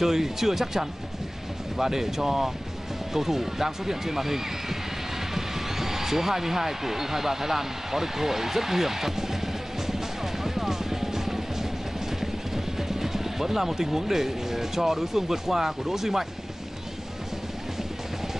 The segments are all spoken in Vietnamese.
chơi chưa chắc chắn. Và để cho cầu thủ đang xuất hiện trên màn hình, số 22 của U23 Thái Lan có được cơ hội rất nguy hiểm trong vẫn là một tình huống để cho đối phương vượt qua của Đỗ Duy Mạnh.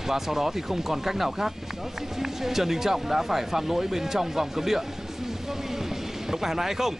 Và sau đó thì không còn cách nào khác. Trần Đình Trọng đã phải phạm lỗi bên trong vòng cấm địa. Đúng phải hôm nay hay không?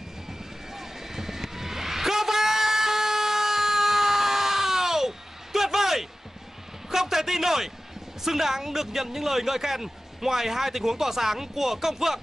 Thể tin nổi. Xứng đáng được nhận những lời ngợi khen ngoài hai tình huống tỏa sáng của công phượng.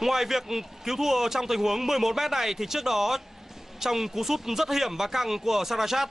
Ngoài việc cứu thua trong tình huống 11m này, thì trước đó trong cú sút rất hiểm và căng của Sarachat